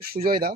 সুজয় দা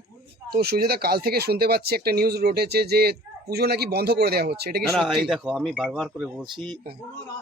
তো সুজয় দা কাল থেকে শুনতে পাচ্ছি একটা নিউজ রটেছে যে পুজো নাকি বন্ধ করে দেওয়া হচ্ছে এটা কি না সত্যি? এই দেখো আমি বারবার করে বলছি হ্যাঁ।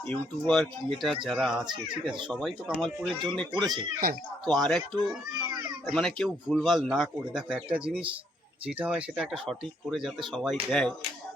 ইউটিউবার ক্রিয়েটার যারা আছে ঠিক আছে সবাই তো কামালপুরের জন্য করেছে। হ্যাঁ। তো আর একটু মানে কেউ ভুলভাল না করে দেখো একটা জিনিস যেটা হয় সেটা একটা সঠিক করে যাতে সবাই দেয়।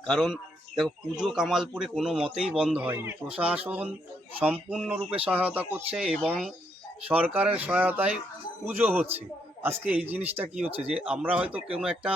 কারণ দেখো পুজো কামালপুরে কোনো মতেই বন্ধ হয়নি। প্রশাসন সম্পূর্ণরূপে সহায়তা করছে এবং সরকারের সহায়তায় পুজো হচ্ছে। আজকে এই জিনিসটা কি হচ্ছে যে আমরা হয়তো কোনো একটা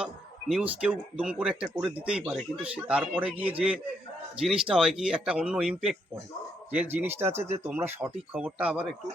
নিউজ কেউ দুম করে একটা করে দিতেই পারে, কিন্তু তারপরে গিয়ে যে জিনিসটা হয় কি একটা অন্য ইম্প্যাক্ট পড়ে। যে জিনিসটা আছে যে তোমরা সঠিক খবরটা আবার একটু,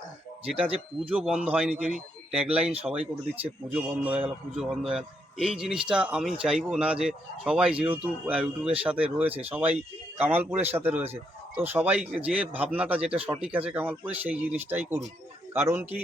যেটা যে পুজো বন্ধ হয়নি, কেউই ট্যাগলাইন সবাই করে দিচ্ছে, পুজো বন্ধ হয়ে গেল, পুজো বন্ধ হয়ে গেল। এই জিনিসটা আমি চাইব না যে সবাই যেহেতু ইউটিউবের সাথে রয়েছে, সবাই কামালপুরের সাথে রয়েছে, তো সবাই যে ভাবনাটা যেটা সঠিক আছে কামালপুরে সেই জিনিসটাই করুক। কারণ কি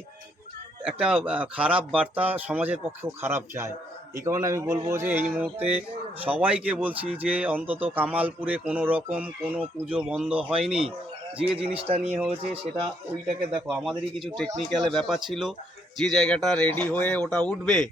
একটা খারাপ বার্তা সমাজের পক্ষেও খারাপ যায়। এই কারণে আমি বলব যে এই মুহূর্তে সবাইকে বলছি যে অন্তত কামালপুরে কোনো রকম কোনো পুজো বন্ধ হয়নি। যে জিনিসটা নিয়ে হয়েছে সেটা ওইটাকে দেখো, আমাদেরই কিছু টেকনিক্যাল ব্যাপার ছিল। যে জায়গাটা রেডি হয়ে ওটা উঠবে,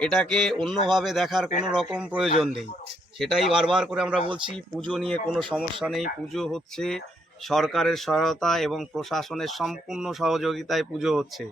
এটাকে অন্যভাবে দেখার কোনো রকম প্রয়োজন নেই। সেটাই বারবার করে আমরা বলছি, পুজো নিয়ে কোনো সমস্যা নেই। পুজো হচ্ছে সরকারের সহায়তা এবং প্রশাসনের সম্পূর্ণ সহযোগিতায় পুজো হচ্ছে।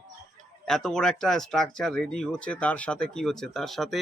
এত বড় একটা স্ট্রাকচার রেডি হচ্ছে তার সাথে কি হচ্ছে? তার সাথে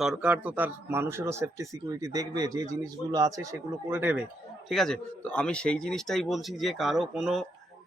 সরকার তো তার মানুষেরও সেফটি সিকিউরিটি দেখবে যে জিনিসগুলো আছে সেগুলো করে নেবে ঠিক আছে? তো আমি সেই জিনিসটাই বলছি যে কারও কোনো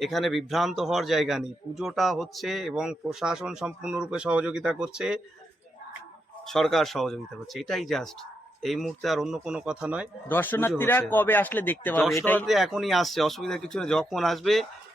এখানে বিভ্রান্ত হওয়ার জায়গা নেই। পুজোটা হচ্ছে এবং প্রশাসন সম্পূর্ণরূপে সহযোগিতা করছে সরকার সহযোগিতা করছে এটাই জাস্ট এই মুহূর্তে আর অন্য কোনো কথা নয়। দর্শনার্থীরা কবে আসলে দেখতে পাবে? দর্শনার্থী এখনই আসছে অসুবিধা কিছু নেই। যখন আসবে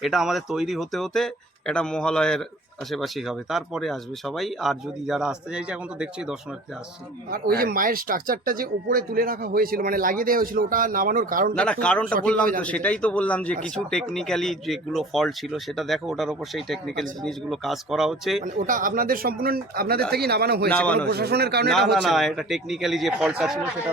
এটা আমাদের তৈরি হতে হতে এটা মহালয়ের আশেপাশেই হবে। তারপরে আসবে সবাই। আর যদি যারা আসতে চাইছে এখন তো দেখছি দর্শনার্থী আসছে। আর ওই যে মায়ের স্ট্রাকচারটা যে উপরে তুলে রাখা হয়েছিল মানে লাগিয়ে দেওয়া হয়েছিল ওটা নামানোর কারণ না না কারণটা বললাম তো সেটাই তো বললাম যে কিছু টেকনিক্যালি যেগুলো ফল্ট ছিল সেটা দেখো ওটার উপর সেই টেকনিক্যাল জিনিসগুলো কাজ করা হচ্ছে। মানে ওটা আপনাদের সম্পূর্ণ আপনাদের থেকেই নামানো হয়েছে কোনো প্রশাসনের কারণে না না না না। এটা টেকনিক্যালি যে ফল্টটা ছিল সেটা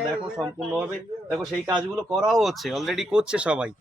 দেখো সম্পূর্ণভাবে দেখো সেই কাজগুলো করাও হচ্ছে অলরেডি করছে সবাই।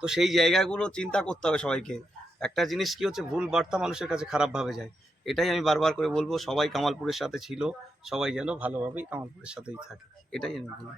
তো সেই জায়গাগুলো চিন্তা করতে হবে সবাইকে। একটা জিনিস কি হচ্ছে, ভুল বার্তা মানুষের কাছে খারাপভাবে যায়। এটাই আমি বারবার করে বলব, সবাই কামালপুরের সাথে ছিল, সবাই যেন ভালোভাবেই কামালপুরের সাথেই থাকে। এটাই আমি বলব।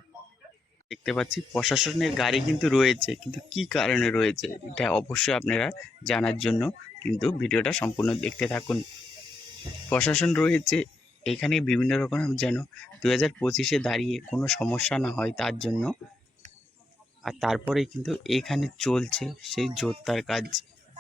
দেখতে পাচ্ছি প্রশাসনের গাড়ি কিন্তু রয়েছে, কিন্তু কি কারণে রয়েছে, এটা অবশ্যই আপনারা জানার জন্য কিন্তু ভিডিওটা সম্পূর্ণ দেখতে থাকুন। প্রশাসন রয়েছে, এখানে বিভিন্ন রকম যেন দু হাজার পঁচিশে দাঁড়িয়ে কোনো সমস্যা না হয় তার জন্য। আর তারপরে কিন্তু এখানে চলছে সেই যোদ্ধার কাজ।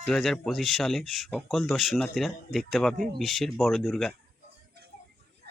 দু হাজার পঁচিশ সালে সকল দর্শনার্থীরা দেখতে পাবে বিশ্বের বড় দুর্গা।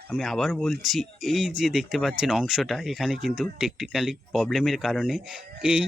আমি আবার বলছি, এই যে দেখতে পাচ্ছেন অংশটা, এখানে কিন্তু টেকনিক্যালি প্রবলেমের কারণে এই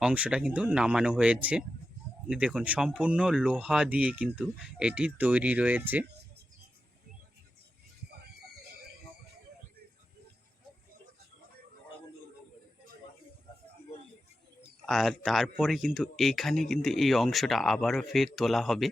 অংশটা কিন্তু নামানো হয়েছে। দেখুন, সম্পূর্ণ লোহা দিয়ে কিন্তু এটি তৈরি রয়েছে। আর তারপরে কিন্তু এইখানে কিন্তু এই অংশটা আবারও ফের তোলা হবে।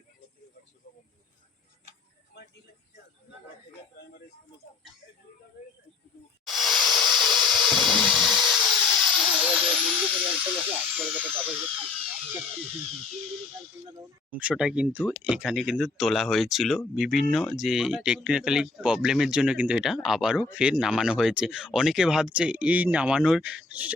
অংশটা কিন্তু এখানে কিন্তু তোলা হয়েছিল। বিভিন্ন যে টেকনিক্যালি প্রবলেমের জন্য কিন্তু এটা আবারও ফের নামানো হয়েছে। অনেকে ভাবছে এই নামানোর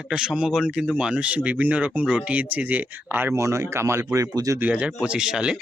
একটা সমগণ কিন্তু মানুষ বিভিন্ন রকম রটিয়েছে যে আর মনে হয় কামালপুরের পুজো দুই হাজার পঁচিশ সালে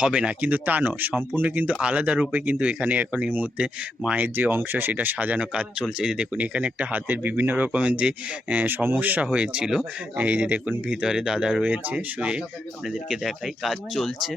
হবে না। কিন্তু তা নয়, সম্পূর্ণ কিন্তু আলাদা রূপে কিন্তু এখানে এখন এই মুহূর্তে মায়ের যে অংশ, সেটা সাজানো কাজ চলছে। এই যে দেখুন, এখানে একটা হাতের বিভিন্ন রকমের যে সমস্যা হয়েছিল। এই যে দেখুন, ভিতরে দাদা রয়েছে শুয়ে আপনাদেরকে দেখাই কাজ চলছে।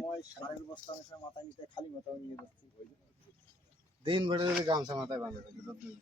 দিন বেড়ে যদি গামছা মাথায় বাঁধে থাকে তো দিন।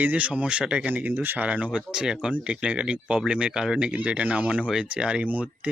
এই যে সমস্যাটা এখানে কিন্তু সারানো হচ্ছে এখন টেকনিক্যালি প্রবলেমের কারণে কিন্তু এটা নামানো হয়েছে। আর এই মুহূর্তে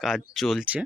কাজ চলছে।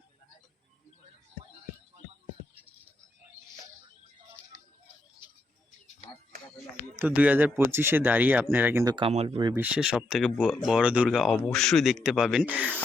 তো দুই হাজার পঁচিশে দাঁড়িয়ে আপনারা কিন্তু কামালপুরে বিশ্বের সব থেকে বড় দুর্গা অবশ্যই দেখতে পাবেন।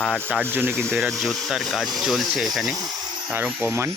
আর তার জন্য কিন্তু এরা যোদ্ধার কাজ চলছে এখানে তারও প্রমাণ।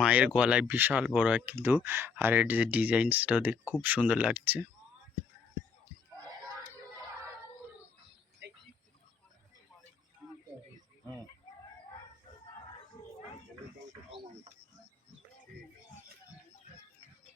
মায়ের গলায় বিশাল বড় কিন্তু হারের যে ডিজাইন সেটাও দেখে খুব সুন্দর লাগছে।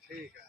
ঠিক আছে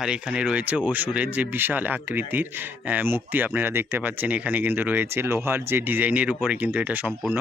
আর এখানে রয়েছে অসুরের যে বিশাল আকৃতির মূর্তি আপনারা দেখতে পাচ্ছেন, এখানে কিন্তু রয়েছে লোহার যে ডিজাইনের উপরে কিন্তু এটা সম্পূর্ণ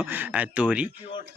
তৈরি।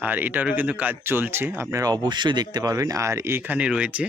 আর এটারও কিন্তু কাজ চলছে, আপনারা অবশ্যই দেখতে পাবেন। আর এখানে রয়েছে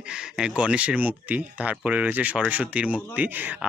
গণেশের মূর্তি, তারপরে রয়েছে সরস্বতীর মূর্তি,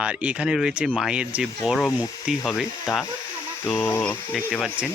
আর এখানে রয়েছে মায়ের যে বড় মূর্তি হবে তা, তো দেখতে পাচ্ছেন।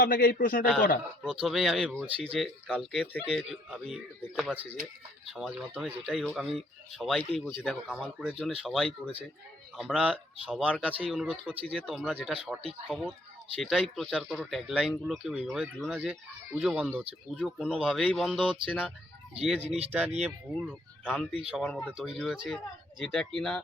আপনাকে এই প্রশ্নটা করা প্রথমেই আমি বলছি যে কালকে থেকে আমি দেখতে পাচ্ছি যে সমাজ মাধ্যমে যেটাই হোক আমি সবাইকেই বলছি দেখো কামালপুরের জন্য সবাই করেছে। আমরা সবার কাছেই অনুরোধ করছি যে তোমরা যেটা সঠিক খবর সেটাই প্রচার করো। ট্যাগলাইনগুলোকে কেউ এইভাবে দিও না যে পুজো বন্ধ হচ্ছে। পুজো কোনোভাবেই বন্ধ হচ্ছে না। যে জিনিসটা নিয়ে ভুল ভ্রান্তি সবার মধ্যে তৈরি হয়েছে যেটা কিনা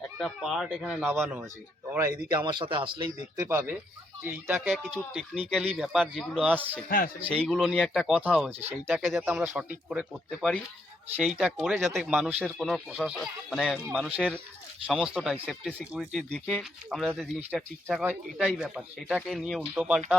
একটা পার্ট এখানে নামানো হয়েছে। তোমরা এদিকে আমার সাথে আসলেই দেখতে পাবে যে এইটাকে কিছু টেকনিক্যালি ব্যাপার যেগুলো আসছে হ্যাঁ সেইগুলো নিয়ে একটা কথা হয়েছে। সেইটাকে যাতে আমরা সঠিক করে করতে পারি সেইটা করে যাতে মানুষের কোনো প্রশাসন মানে মানুষের সমস্তটাই সেফটি সিকিউরিটি দেখে আমরা যাতে জিনিসটা ঠিকঠাক হয় এটাই ব্যাপার। সেটাকে নিয়ে উল্টোপাল্টা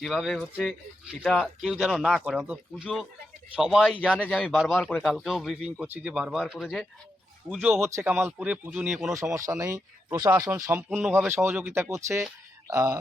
যেভাবে হচ্ছে সেটা কেউ যেন না করে। অন্তত পুজো সবাই জানে যে আমি বারবার করে কালকেও ব্রিফিং করছি যে বারবার করে যে পুজো হচ্ছে কামালপুরে পুজো নিয়ে কোনো সমস্যা নেই। প্রশাসন সম্পূর্ণভাবে সহযোগিতা করছে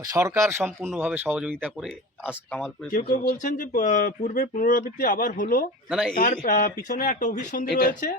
সরকার সম্পূর্ণভাবে সহযোগিতা করে আজ কামালপুরে কেউ কেউ বলছেন যে আহ, পূর্বের পুনরাবৃত্তি আবার হলো। না না তার পিছনে একটা অভিসন্ধি রয়েছে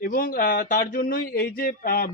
এবং তার জন্যই এই যে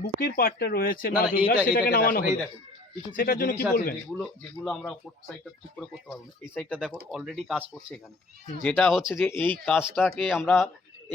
বুকের পার্টটা রয়েছে সেটাকে নামানো দেখো কিছু সেটার জন্য কি বলবেন? যেগুলো যেগুলো আমরা উপর সাইডটা ঠিক করে করতে পারব না। এই সাইডটা দেখো অলরেডি কাজ করছে এখানে। যেটা হচ্ছে যে এই কাজটাকে আমরা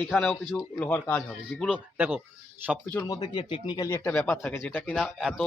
এখানেও কিছু লোহার কাজ হবে। যেগুলো দেখো সবকিছুর মধ্যে কি টেকনিক্যালি একটা ব্যাপার থাকে যেটা কিনা এত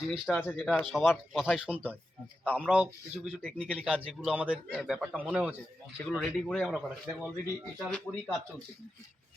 জিনিসটা আছে যেটা সবার কথাই শুনতে হয়। তা আমরাও কিছু কিছু টেকনিক্যালি কাজ যেগুলো আমাদের ব্যাপারটা মনে হচ্ছে সেগুলো রেডি করে আমরা পাঠাচ্ছি দেখো অলরেডি এটার উপরেই কাজ চলছে।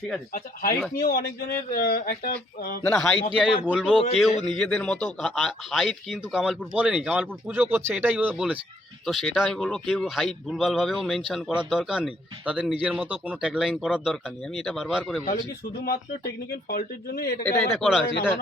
ঠিক আছে। আচ্ছা হাইট নিয়েও অনেকজনের একটা না না হাইট নিয়ে আমি বলব। কেউ নিজেদের মতো হাইট কিন্তু কামালপুর বলেনি। কামালপুর পুজো করছে এটাই বলেছে। তো সেটা আমি বলব কেউ হাইট ভুলভালভাবেও মেনশন করার দরকার নেই। তাদের নিজের মতো কোনো ট্যাগলাইন করার দরকার নেই। আমি এটা বারবার করে বলছি। শুধুমাত্র টেকনিক্যাল ফল্টের জন্য এটা- এটা করা হয়েছে, এটা-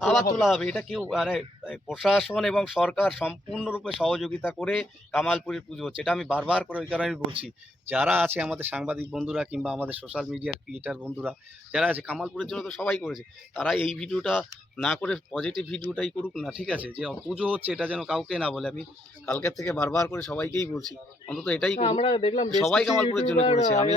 আবার তোলা। হবে? এটা কেউ আরে প্রশাসন এবং সরকার সম্পূর্ণরূপে সহযোগিতা করে কামালপুরের পুজো হচ্ছে। এটা আমি বারবার করে ওই কারণে আমি বলছি যারা আছে আমাদের সাংবাদিক বন্ধুরা কিংবা আমাদের সোশ্যাল মিডিয়ার ক্রিয়েটার বন্ধুরা যারা আছে কামালপুরের জন্য তো সবাই করেছে তারা এই ভিডিওটা না করে পজিটিভ ভিডিওটাই করুক না ঠিক আছে যে পুজো হচ্ছে এটা যেন কাউকে না বলে আমি কালকের থেকে বারবার করে সবাইকেই বলছি অন্তত এটাই আমরা দেখলাম সবাই কামালপুরের জন্য করেছে। আমি-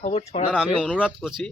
খবর আমি অনুরোধ করছি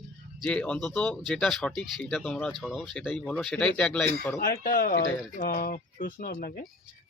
যে অন্তত যেটা সঠিক সেটা তোমরা ছড়াও সেটাই বলো সেটাই ট্যাগলাইন করো আরেকটা এটাই আর কি। প্রশ্ন আপনাকে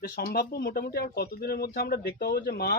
যে সম্ভাব্য মোটামুটি আর কতদিনের মধ্যে আমরা দেখতে পাবো যে মা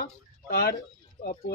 তার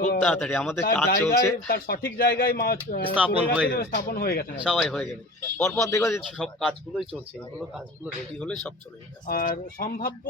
খুব তাড়াতাড়ি আমাদের কাজ চলছে। তার সঠিক জায়গায় মা স্থাপন হয়ে যাবে। স্থাপন হয়ে গেছে। সবাই হয়ে যাবে পরপর দেখো যে সব কাজগুলোই চলছে এগুলো কাজগুলো রেডি হলে সব চলে যাবে। আর সম্ভাব্য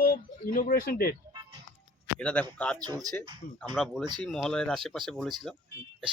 ইনোগ্রেশন ডেট এটা দেখো কাজ চলছে। আমরা বলেছি মহালয়ের আশেপাশে বলেছিলাম।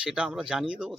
সেটা আমরা জানিয়ে দেবো।